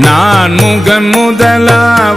நான் முகன் முதலாவானவர்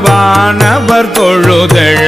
தொழுதழ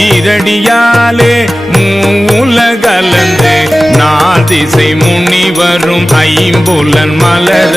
ஈரடியாலே மூலகலந்து நாள் திசை முனிவரும் ஐம்புலன் மலர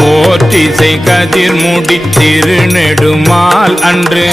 போற்றிசை கதிர் முடி திருநெடுமால் அன்று.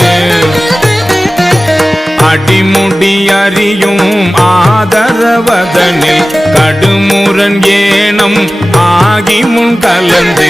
அடிமுடி அறியும் ஆதரவதனில் கடுமுரன் ஏனம் ஆகி முன் கலந்து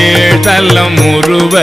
ஏழ்தலம் உருவ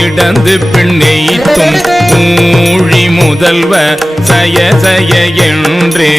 இடந்து பின்னெய்த்தும் மூழி முதல்வ சய சய என்று.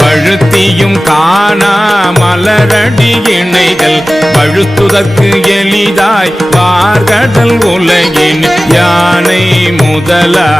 வழுத்தியும் காணா மலரடி இணைகள் பழுத்துதற்கு எளிதாய் பார்கடல் உலகின் யானை முதலா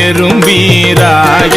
எறும்பீராய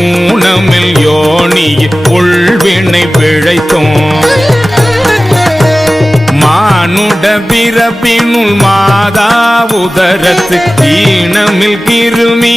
ஊனமில் யோனி உள்வினை பிழைத்தோம். மானுட பிறப்பினுள் மாதா உதரத்து ஈனமில் கிருமி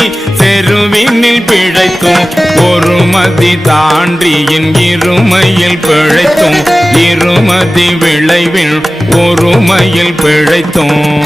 செருவினில் பிழைத்தும் ஒரு மதி தாண்டியின் இருமையில் பிழைத்தும். இருமதி விளைவில் ஒருமையில் பிழைத்தும்.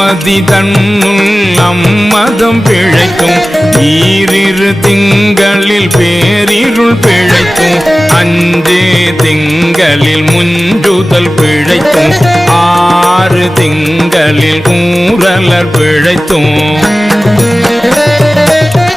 அம்மதி தன்னுள் அம்மதம் பிழைக்கும். ஈரிரு திங்களில் பேரிருள் பிழைக்கும். அஞ்சே திங்களில் முஞ்சுதல் பிழைக்கும். ஆறு திங்களில் ஊரலர் பிழைத்தும்.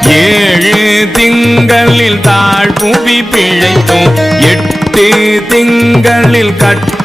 ஏழு திங்களில் தாழ்புவி பிழைத்தும். எட்டு திங்களில்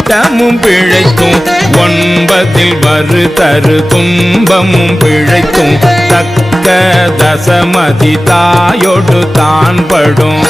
கட்டமும் பிழைக்கும். ஒன்பதில் வரு தரு துன்பமும் பிழைக்கும். தக்க தசமதி தாயோடு தான் படும்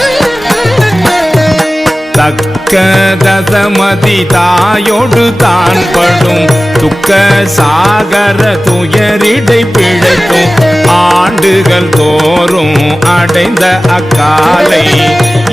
தக்க தசமதி தாயோடு தான் படும் துக்க சாகர துயரிடை பிழைக்கும் ஆண்டுகள் தோறும் அடைந்த அக்காலை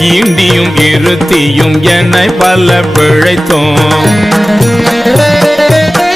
ஈண்டியும் இருத்தியும் என்னை பல பிழைத்தோம்.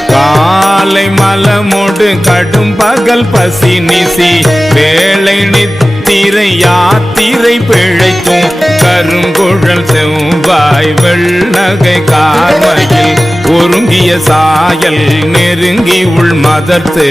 காலை மலமோடு கடும் பகல் பசி நிசி வேலை நித்த நித்திரை யாத்திரை பிழைத்தும் கருங்குழல் செவ்வாய் வெள்ளகை கார்மையில் ஒருங்கிய சாயல் நெருங்கி உள் மதர்த்து.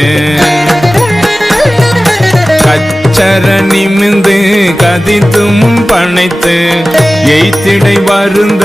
கச்சர நிமிந்து கதித்து பனைத்து எய்த்திடை வருந்த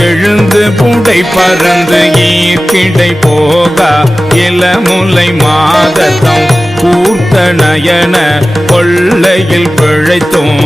எழுந்து புடை பறந்து ஈர்க்கிடை போகா இளமுலை மாதத்தம் கூர்த்த நயன கொள்ளையில் பிழைத்தோம்.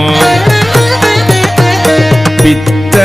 பித்த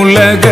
உலக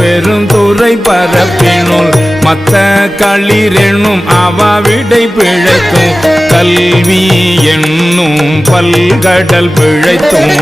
பெருந்துரை பரப்பினுள் மத்த களிரெனும் அவ விடை பிழைக்கும் கல்வி என்னும் பல்கடல் பிழைத்தும்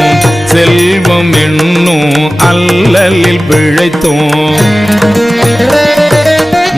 செல்வம் என்னும் அல்லலில் பிழைத்தும்.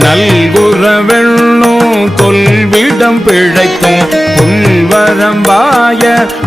நல்குறவெண்ணும் தொல்விடம் பிழைத்தும் புல்வரம்பாய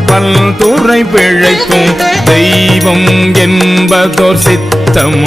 பல்துறை பிழைத்தும் தெய்வம் என்பதோர் சித்தம்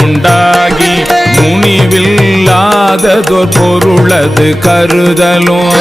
துணிவில்லாததோர் பொருளது கருதலும்.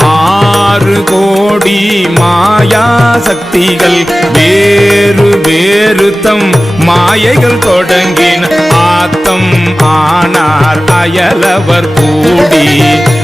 ஆறு கோடி மாயா சக்திகள் வேறு வேறு தம் மாயைகள் தொடங்கின ஆத்தம் ஆனார் அயலவர் கூடி.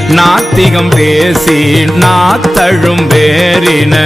நாத்திகம் பேசி நாத்தழும் வேறின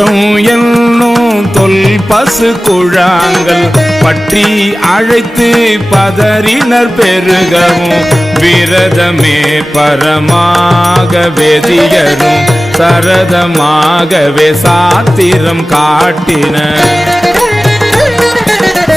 சுற்றம் என்னும் தொல் பசு குழாங்கள் பற்றி அழைத்து பதறினர் பெருகவும். விரதமே பரமாக வெதியரும் சரதமாகவே சாத்திரம் காட்டின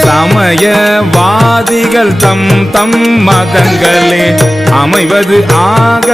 சமயவாதிகள் தம் தம் மதங்களே அமைவது ஆக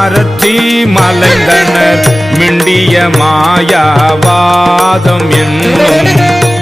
அரற்றி மலைந்தனர். மிண்டிய மாயாவாதம் என்னும்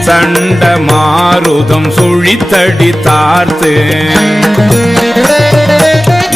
சண்ட மாருதம் சுழித்தடி தார்த்து.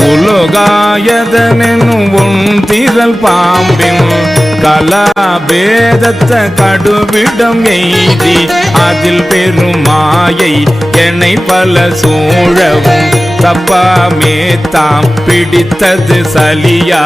உலோகாயதமெனும் உன் பாம்பின் கலாபேதத்த கடுவிடம் எய்தி அதில் பெருமாயை என்னை பல சூழவும் தப்பாமே தாம் பிடித்தது சலியா.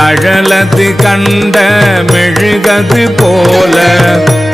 சழலது கண்ட மெழுகது போல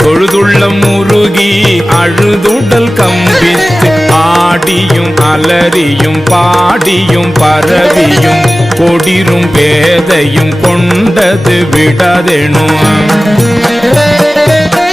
தொழுதுள்ளம் முருகி அழுதுடல் கம்பித்து ஆடியும் அலறியும் பாடியும் பரவியும் கொடிரும் பேதையும் கொண்டது விடாதெனும்.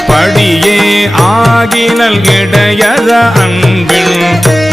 படியே ஆகினல் இடையத அன்பின்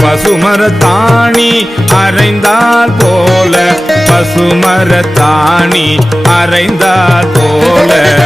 பசுமரத்தாணி அரைந்தால் போல. பசுமரத்தாணி அரைந்தால் போல.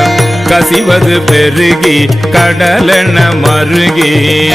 கசிவது பெருகி கடலென மருகி.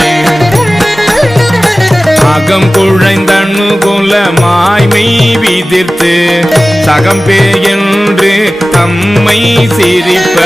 அகம் குழைந்தனுகுல மாய்மை விதிர்த்து. சகம்பே என்று தம்மை சிரிப்ப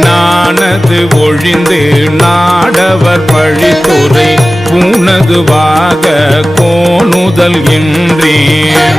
நானது ஒழிந்து நாடவர் பழித்துறை. பூனதுவாக கோணுதல் என்றேன்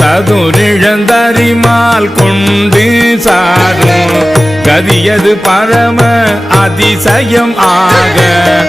சதுரிழந்தறிமால் கொண்டு சாரும் கதியது பரம அதிசயம் ஆக.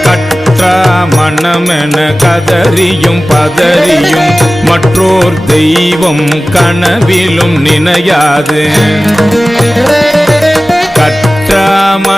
கற்ற மனமென கதறியும் பதறியும். மற்றோர் தெய்வம் கனவிலும் நினையாது. கற்ற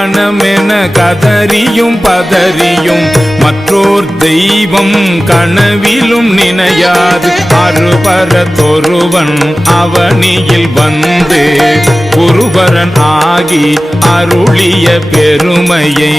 மனமென கதறியும் பதறியும். மற்றோர் தெய்வம் கனவிலும் நினையாது. அருபரத்தொருவன் அவனியில் வந்து குருபரன் ஆகி அருளிய பெருமையை.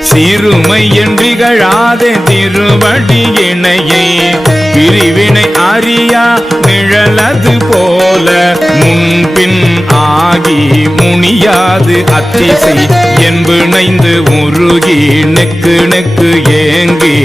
சிறுமை என்றிகழாதே திருவடி இணையை பிரிவினை அறியா நிழலது போல முன்பின் ஆகி முனியாது அத்திசை. என்பிணைந்து உருகி நெக்கு நெக்கு ஏங்கி.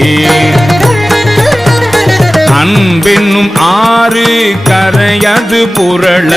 அன்பென்னும் ஆறு கரையது புரள.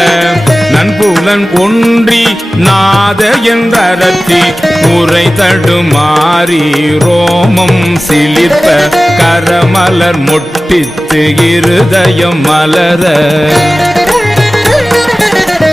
நன்புலன் ஒன்றி நாத என்றரத்தி. முறை தடுமாறி ரோமம் சிலிர்ப்ப கரமலர் முட்டித்து இருதயம் மலர.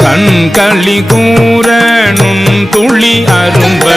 கண் களி கூறனும் துளி அரும்ப.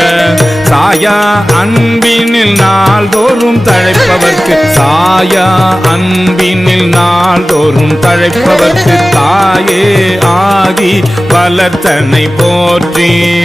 சாயா அன்பினில் நாள்தோறும் தழைப்பவர்க்கு. சாயா அன்பினில் நாள்தோறும் தழைப்பவர்க்கு. தாயே ஆகி பலத்தனை போற்றி.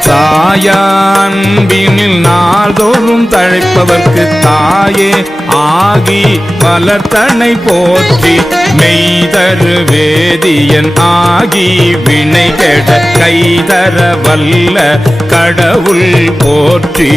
சா அன்பினில் நாள்தோறும் தழைப்பவர்க்கு தாயே ஆகி பலர்த்தனை போற்றி மெய்தரு வேதியன் ஆகி வினை கெட கைதர வல்ல கடவுள் போற்றி.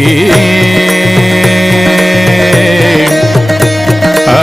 ஆ.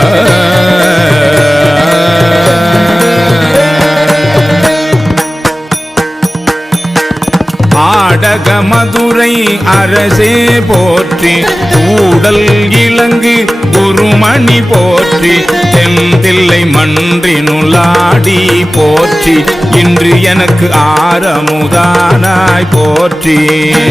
அழக மதுரை அரசே போற்றி. ஊடல் இலங்கு குருமணி போற்றி. தென்தில்லை மன்றினுளாடி போற்றி. இன்று எனக்கு ஆரமுதானாய் போற்றி.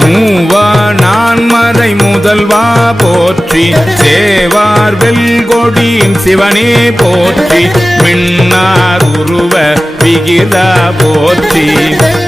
மூவா நான் மறை முதல்வா போற்றி. சேவார் வெல்கொடியின் சிவனே போற்றி. மின்னார் உருவ விகிதா போற்றி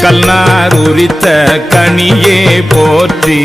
கல்நார் உரித்த கனியே போற்றி.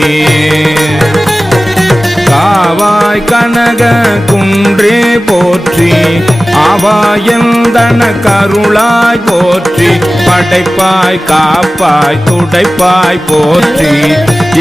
காவாய் கனக குன்றே போற்றி ஆவாயந்தன கருளாய் போற்றி. படைப்பாய் காப்பாய் துடைப்பாய் போற்றி.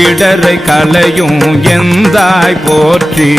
இடரை கலையும் எந்தாய் போற்றி.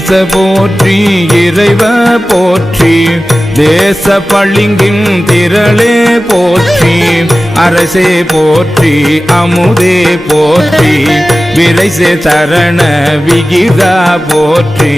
ஈச போற்றி இறைவ போற்றி தேச பளிங்கின் திரளே போற்றி அரசே போற்றி அமுதே போற்றி விரைசே தரண விகிதா போற்றி.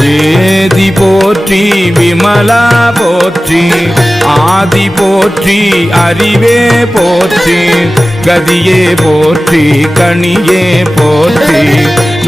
வேதி போற்றி விமலா போற்றி ஆதி போற்றி அறிவே போற்றி கதியே போற்றி கனியே போற்றி.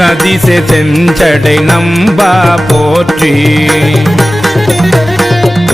நதிசை செஞ்சடை நம்பா போற்றி.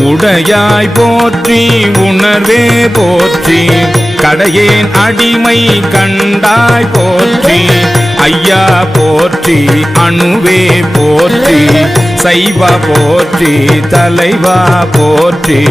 உடையாய் போற்றி உணர்வே போற்றி. கடையேன் அடிமை கண்டாய் போற்றி. ஐயா போற்றி அணுவே போற்றி. சைவா போற்றி தலைவா போற்றி.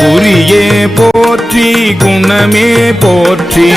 குறியே போற்றி குணமே போற்றி.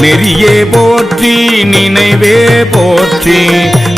நெறியே போற்றி நினைவே போற்றி.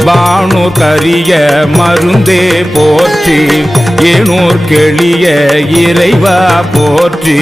வானோர் கரிய மருந்தே போற்றி. ஏனோர் கெளிய இறைவா போற்றி.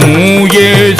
மூயே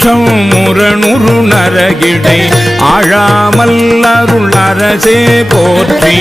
சுற்றம் முரணுரு நரகிடை. ஆழாமல் அருள் அரசே போற்றி.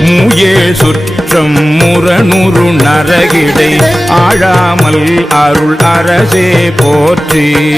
மூயே சுற்றம் முரணுரு நரகிடை. ஆழாமல் அருள் அரசே போற்றி.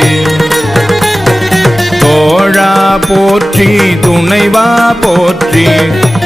தோழா போற்றி துணைவா போற்றி.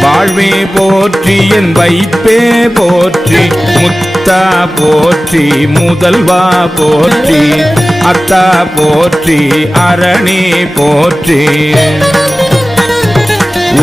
வாழ்வே போற்றி என் வைப்பே போற்றி. முத்தா போற்றி முதல்வா போற்றி. அத்தா போற்றி அரணி போற்றி.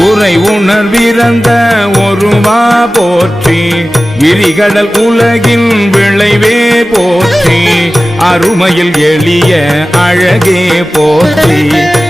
உரை உணர்விறந்த ஒருவா போற்றி. விரிகடல் உலகின் விளைவே போற்றி. அருமையில் எளிய அழகே போற்றி.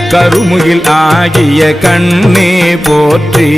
கருமுகில் ஆகிய கண்ணே போற்றி.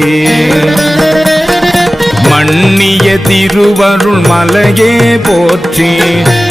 அந்நிய திருவருள் மலையே போற்றி.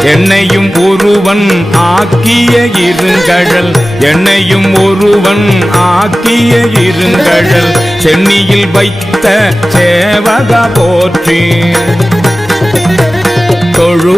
என்னையும் ஒருவன் ஆக்கிய இருங்கழல். என்னையும் ஒருவன் ஆக்கிய இருங்கழல். சென்னியில் வைத்த சேவக போற்றி.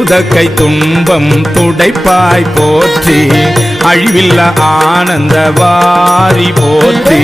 உதக்கை துன்பம் துடைப்பாய் போற்றி அழிவில்ல ஆனந்த வாரி போற்றி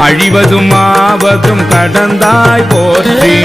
அழிவதும் ஆவதும் கடந்தாய் போற்றி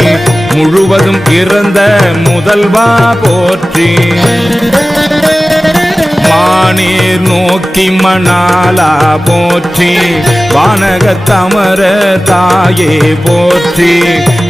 முழுவதும் இறந்த முதல்வா போற்றி. மானீர் நோக்கி மணாலா போற்றி வானகத் தமர தாயே போற்றி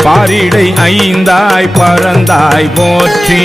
பாரிடை ஐந்தாய் பறந்தாய் போற்றி.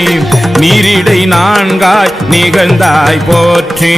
நீரிடை நான்காய் நிகழ்ந்தாய் போற்றி.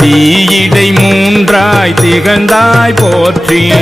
தீயிடை மூன்றாய் திகழ்ந்தாய் போற்றி.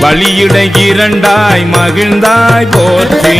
வழியிடை இரண்டாய் மகிழ்ந்தாய் போற்றி.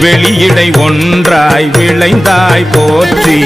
வெளியிடை ஒன்றாய் விளைந்தாய் போற்றி.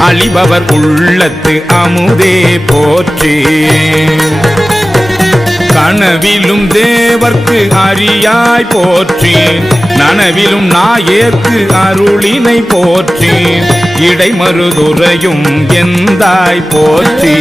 அழிபவர் உள்ளத்து அமுதே போற்றி. கனவிலும் தேவர்க்கு அரியாய் போற்றி. நனவிலும் நாயேற்கு அருளினை போற்றி. இடைமருதுரையும் எந்தாய் போற்றி.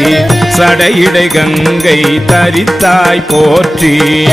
சடையிடை கங்கை தரித்தாய் போற்றி.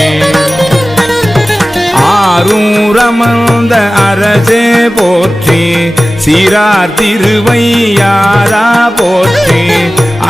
ஆரூரமர்ந்த அரசே போற்றி. சீரார் திருவையாரா போற்றி.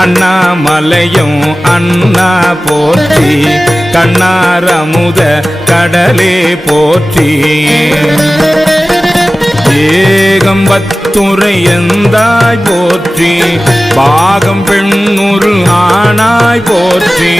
அண்ணாமலையும் அண்ணா போற்றி. கண்ணாரமுத கடலே போற்றி. ஏகம்பத்துரை எந்தாய் போற்றி பாகம் பெண்ணுரு ஆனாய் போற்றி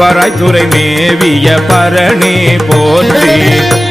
பராய்த்துறை மேவிய பரணே போற்றி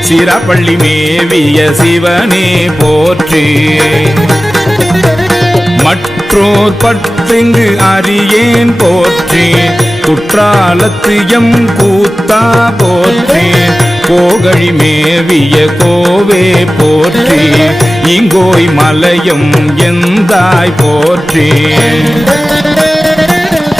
சிறப்பள்ளி மேவிய சிவனே போற்றி. மற்றோர் பற்றிங்கு அறியேன் போற்றி குற்றாலத்து எம் கூத்தா போற்றி கோகழி மேவிய கோவே போற்றி. இங்கோய் மலையும் எந்தாய் போற்றி.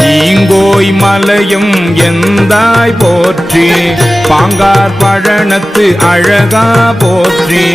ஈங்கோய் மலையும் எந்தாய் போற்றி. பாங்கார் பழனத்து அழகா போற்றி.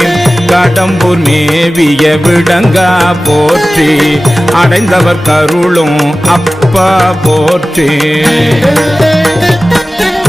கடம்பூர் மேவிய விடங்கா போற்றி. அடைந்தவர் கருளும் அப்பா போற்றி.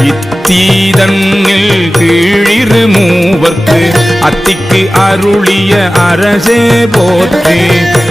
இத்தீதன்னில் கீழிரு மூவர்க்கு அத்திக்கு அருளிய அரசே போற்றி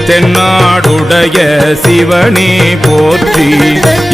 தென்னாடுடைய சிவனே போற்றி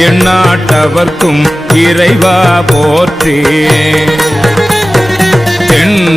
எந்நாட்டவர்க்கும் இறைவா போற்றே.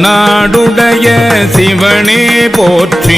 தென்னாடுடைய சிவனே போற்றி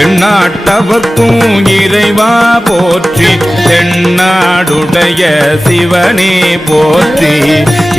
எந்நாட்டவர்க்கும் இறைவா போற்றி தென்னாடுடைய சிவனே போற்றி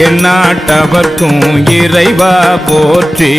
எந்நாட்டவர்க்கும் இறைவா போற்றி.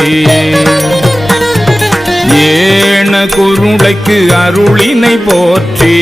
ஏன குருடைக்கு அருளினை போற்றி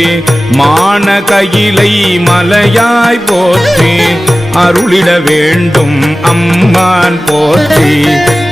மான கையிலை மலையாய் போற்றி அருளிட வேண்டும் அம்மான் போற்றி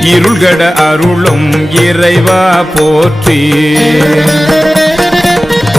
இருள்கட அருளும் இறைவா போற்றி.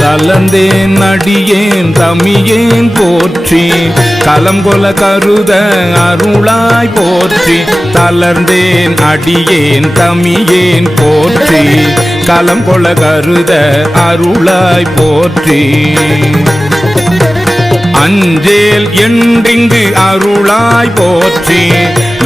கலந்தேன் அடியேன் தமியேன் போற்றி. களம் கொல கருத அருளாய் போற்றி. தளர்ந்தேன் அடியேன் தமியேன் போற்றி. களம் கொல கருத அருளாய் போற்றி. அஞ்சேல் என்றிங்கு அருளாய் போற்றி.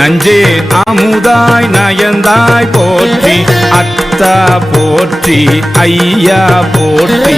நஞ்சே அமுதாய் நயந்தாய் போற்றி. அத்தா போற்றி ஐயா போற்றி.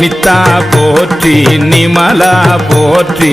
நித்தா போற்றி நிமலா போற்றி.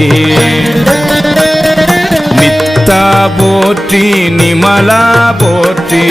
நித்தா போற்றி நிமலா போற்றி.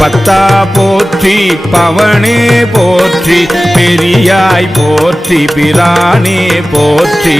பத்தா போற்றி பவனே போற்றி. பெரியாய் போற்றி பிரானே போற்றி.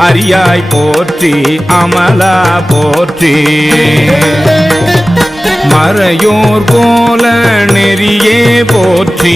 அரியாய் போற்றி அமலா போற்றி. மறையோர் போல நெறியே போற்றி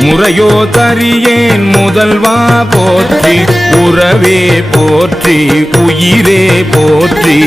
முறையோ தரியேன் முதல்வா போற்றி உறவே போற்றி உயிரே போற்றி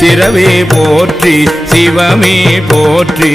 சிறவே போற்றி சிவமே போற்றி.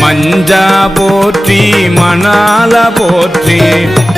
மஞ்சா போற்றி மணால போற்றி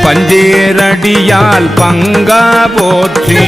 பஞ்சேரடியால் பங்கா போற்றி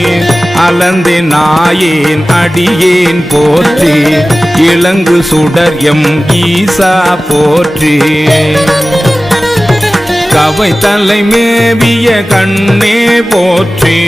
அலந்து நாயேன் அடியேன் போற்றி இளங்கு சுடர் எம் ஈசா போற்றி. கவை தலை மேவிய கண்ணே போற்றி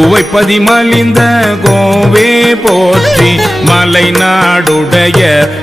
குவைப்பதி மலிந்த கோவே போற்றி மலை நாடுடைய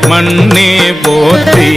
மண்ணே போற்றி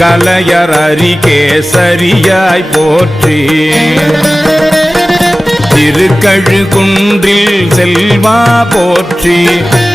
கலையர் அரிகேசரியாய் போற்றி. திருக்கழுகுன்றில் செல்வா போற்றி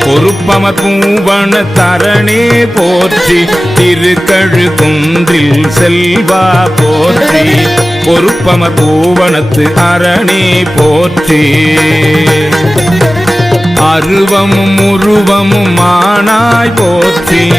பொறுப்பமர் பூவன தரணே போற்றி திருக்கழுகுன்றில் செல்வா போற்றி பொறுப்பமர் பூவனத்து அரணே போற்றி. அருவமும் உருவமும் மானாய் போற்றி.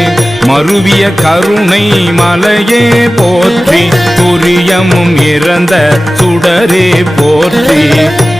மருவிய கருணை மலையே போற்றி. துரியமும் இறந்த சுடரே போற்றி.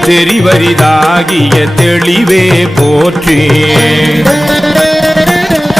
தெரிவரிதாகிய தெளிவே போற்றி.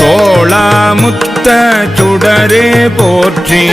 தோளாமுத்த சுடரே போற்றி.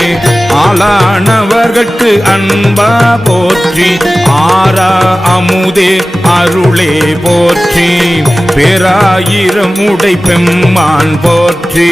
ஆளானவர்கட்கு அன்பா போற்றி. ஆரா அமுதே அருளே போற்றி. பேராயிரம் உடை பெம்மான் போற்றி.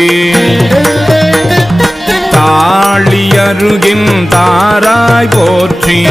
தாழி அருகின் தாராய் போற்றி.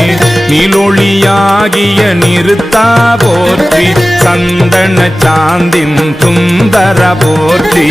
நிலொளியாகிய நிறுத்தா போற்றி. சந்தன சாந்தின் சுந்தர போற்றி.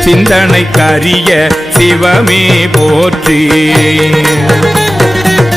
சிந்தனை கரிய சிவமே போற்றி.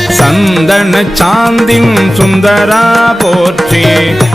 சந்தன சாந்தின் சுந்தரா போற்றி.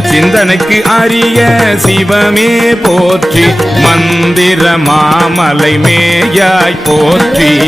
சிந்தனைக்கு அரிய சிவமே போற்றி. மந்திர மாமலை மேயாய் போற்றி.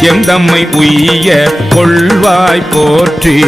எந்தம்மை உய்ய கொள்வாய் போற்றி.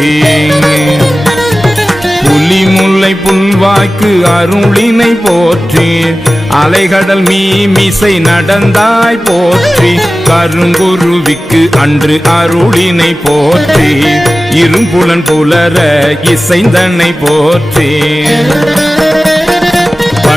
புலிமுல்லை புல்வாய்க்கு அருளினை போற்றி. அலைகடல் மீமிசை நடந்தாய் போற்றி. கருங்குருவிக்கு அன்று அருளினை போற்றி. இரும்புலன் புலர இசைந்தனை போற்றி.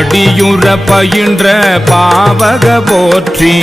அடியுற பயின்ற பாவக போற்றி.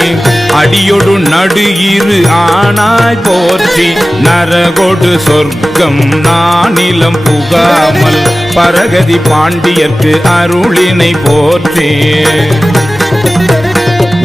அடியொடு நடு இரு ஆனாய் போற்றி. நரகொடு சொர்க்கம் நானிலம் புகாமல் பரகதி பாண்டியர்க்கு அருளினை போற்றி.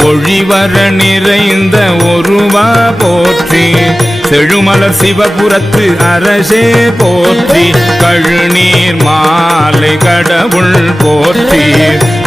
ஒழிவர நிறைந்த ஒருவா போற்றி. செழுமலர் சிவபுரத்து அரசே போற்றி. கழுநீர் மாலை கடவுள் போற்றி.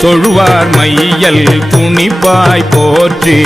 தொழுவார் மையல் துணிப்பாய் போற்றி.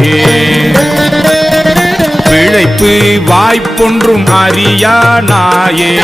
பிழைப்பு வாய்ப்பொன்றும் அறியா நாயே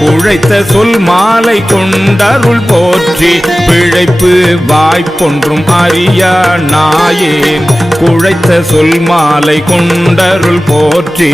உழைத்த சொல் மாலை கொண்டருள் போற்றி. பிழைப்பு வாய்ப்பொன்றும் அறியா நாயேன் குழைத்த சொல் மாலை கொண்டருள் போற்றி.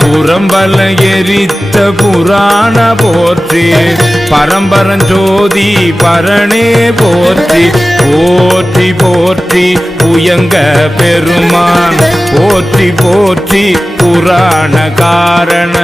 புறம்பல எரித்த புராண போற்றி. பரம்பரஞ்சோதி பரணே போற்றி. போற்றி போற்றி புயங்க பெருமான். போற்றி போற்றி புராண காரண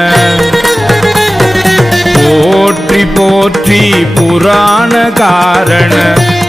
போற்றி போற்றி புராண காரண.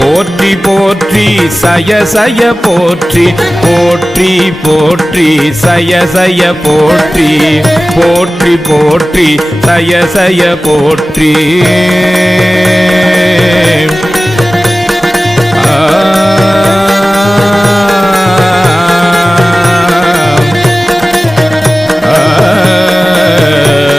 போற்றி போற்றி சய சய போற்றி. போற்றி போற்றி சய சய போற்றி. போற்றி போற்றி சய சய போற்றி.